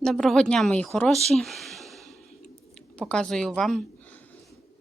Доброго дня, мої хороші. Показую вам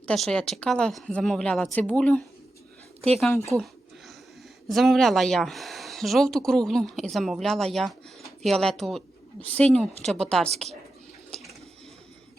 те, що я чекала. Замовляла цибулю, тиканку. Замовляла я жовту круглу і замовляла я фіолетову синю чеботарську.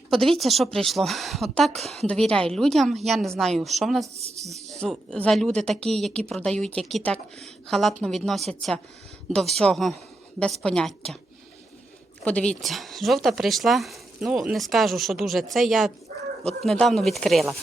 Подивіться, що прийшло. Отак довіряю людям. Я не знаю, що в нас за люди такі, які продають, які так халатно відносяться до всього без поняття. Подивіться, жовта прийшла. Ну, не скажу, що дуже. Це я от недавно відкрила.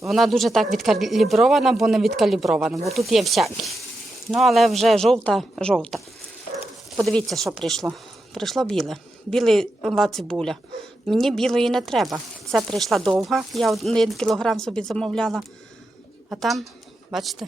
Вона дуже так відкалібрована, бо не відкалібрована, бо тут є всякі. Ну, але вже жовта, жовта. Подивіться, що прийшло. Прийшло біле. Біла цибуля. Мені білої не треба. Це прийшла довга. Я один кілограм собі замовляла. А там, бачите,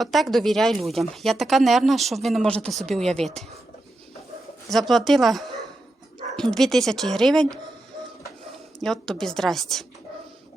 отак довіряю людям. Я така нервна, що ви не можете собі уявити. Заплатила 2000 гривень. І от тобі здрасті.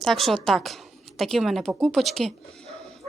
Так що так, такі в мене покупочки.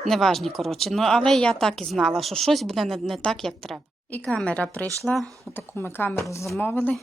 Неважні, коротше. Ну, але я так і знала, що щось буде не, не так, як треба. І камера прийшла. Отаку ми камеру замовили.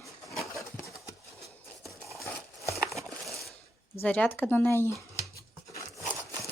Зарядка до неї.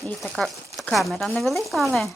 І така камера невелика, але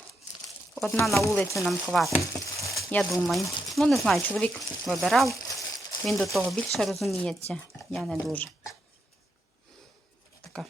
одна на вулиці нам хватить. Я думаю. Ну, не знаю, чоловік вибирав. Він до того більше розуміється. Я не дуже. Така.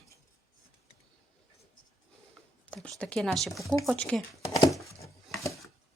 Так що такі наші покупочки.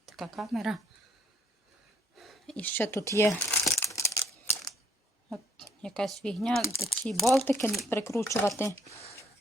Така камера. І ще тут є от якась фігня. Ці болтики прикручувати.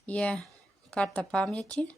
Є карта пам'яті.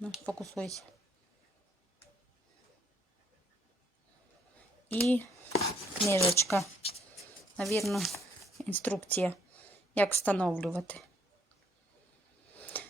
Ну, фокусуйся. І книжечка. Навірно, інструкція, як встановлювати.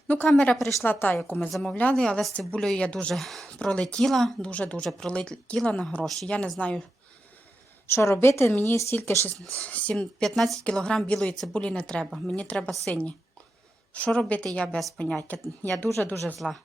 Ну, камера прийшла та, яку ми замовляли, але з цибулею я дуже пролетіла, дуже-дуже пролетіла на гроші. Я не знаю, що робити. Мені стільки 15 кг білої цибулі не треба. Мені треба сині. Що робити, я без поняття. Я дуже-дуже зла.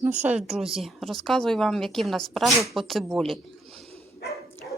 Ну що ж, друзі, розказую вам, які в нас справи по цибулі.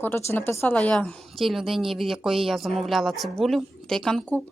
Коротше, написала я тій людині, від якої я замовляла цибулю, тиканку.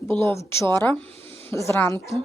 Було вчора зранку.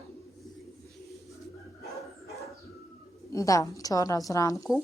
Да, вчора зранку.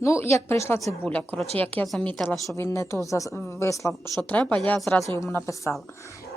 Ну, як прийшла цибуля, коротше, як я замітила, що він не ту вислав, що треба, я зразу йому написала.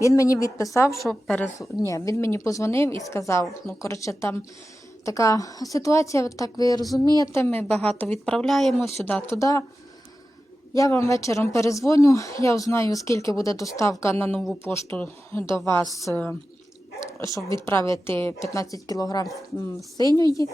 Він мені відписав, що перез... Ні, він мені позвонив і сказав, ну, коротше, там така ситуація, так ви розумієте, ми багато відправляємо сюди-туди. Я вам вечором перезвоню, я узнаю, скільки буде доставка на нову пошту до вас, е, щоб відправити 15 кг синьої,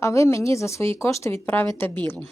а ви мені за свої кошти відправите білу.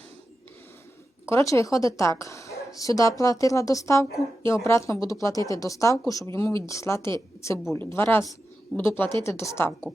Коротше, виходить так. Сюди платила доставку і обратно буду платити доставку, щоб йому відіслати цибулю. Два рази буду платити доставку.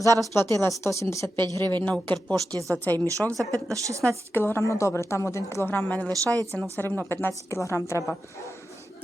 Зараз платила 175 гривень на Укрпошті за цей мішок за 16 кг. Ну добре, там 1 кг в мене лишається, але все одно 15 кг треба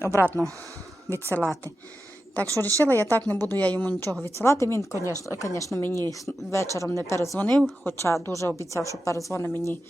обратно відсилати. Так що вирішила, я так не буду я йому нічого відсилати. Він, звісно, мені вечором не перезвонив, хоча дуже обіцяв, що перезвонить мені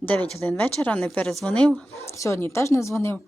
9 годин вечора, не перезвонив. Сьогодні теж не дзвонив.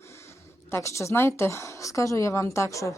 Так що, знаєте, скажу я вам так, що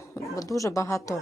дуже багато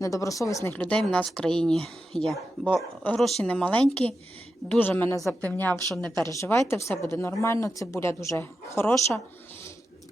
недобросовісних людей в нас в країні є. Бо гроші не маленькі. Дуже мене запевняв, що не переживайте, все буде нормально. Цибуля дуже хороша.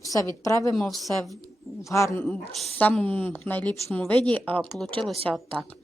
Все відправимо, все в гарному, в самому найліпшому виді, а вийшло отак.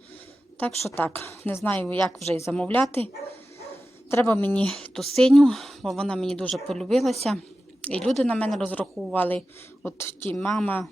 Так що так, не знаю, як вже й замовляти. Треба мені ту синю, бо вона мені дуже полюбилася. І люди на мене розраховували. От ті мама,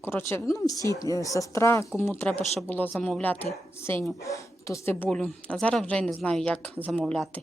Коротше, ну, всі е, сестра, кому треба ще було замовляти синю ту цибулю. А зараз вже й не знаю, як замовляти.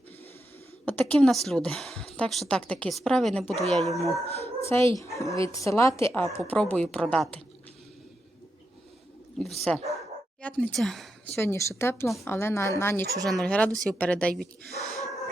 От такі в нас люди. Так що так, такі справи, не буду я йому цей відсилати, а попробую продати. І все. П'ятниця, сьогодні ще тепло, але на, на ніч вже 0 градусів передають.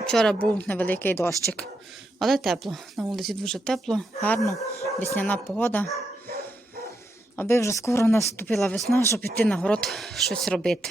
Вчора був невеликий дощик, але тепло. На вулиці дуже тепло, гарно, весняна погода. Аби вже скоро наступила весна, щоб піти на город щось робити.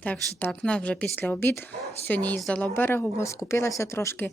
Так що так, нас вже після обід. Сьогодні їздила в берегово, скупилася трошки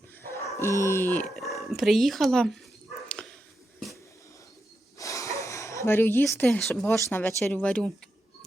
і приїхала. Варю їсти, борщ на вечерю варю.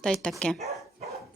Та й таке.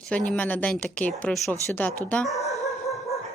Сьогодні в мене день такий пройшов сюди-туди.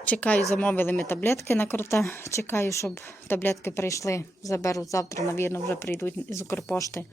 Чекаю, замовили ми таблетки на крота. Чекаю, щоб таблетки прийшли. Заберу завтра, навірно, вже прийдуть з Укрпошти.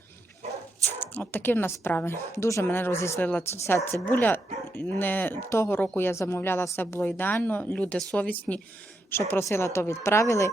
От такі в нас справи. Дуже мене розізлила ця цибуля. Не того року я замовляла, все було ідеально. Люди совісні, що просила, то відправили.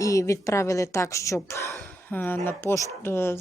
І відправили так, щоб на пошту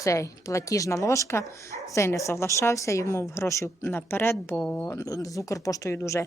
цей платіжна ложка. Цей не соглашався, йому гроші наперед, бо з Укрпоштою дуже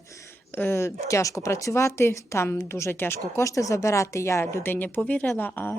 е, тяжко працювати, там дуже тяжко кошти забирати. Я людині повірила, а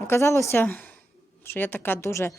оказалося, що я така дуже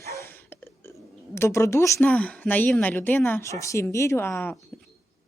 добродушна, наївна людина, що всім вірю, а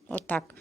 отак.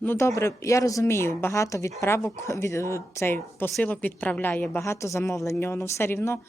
Ну, добре, я розумію, багато відправок від е, цей посилок відправляє, багато замовлень. в Ну, все рівно.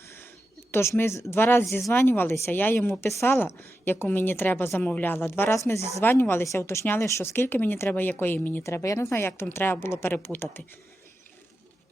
Тож ми два рази зізванювалися, я йому писала, яку мені треба замовляла. Два рази ми зізванювалися, уточняли, що скільки мені треба, якої мені треба. Я не знаю, як там треба було перепутати.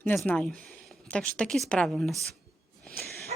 Не знаю. Так що такі справи в нас.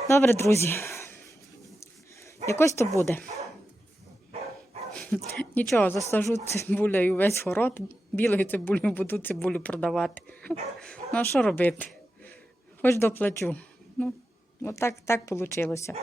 Добре, друзі. Якось то буде. Нічого, засажу цибулею весь город, білою цибулею буду цибулю продавати. Ну, а що робити? Хоч доплачу. Ну, отак так вийшло.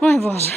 Ой Боже.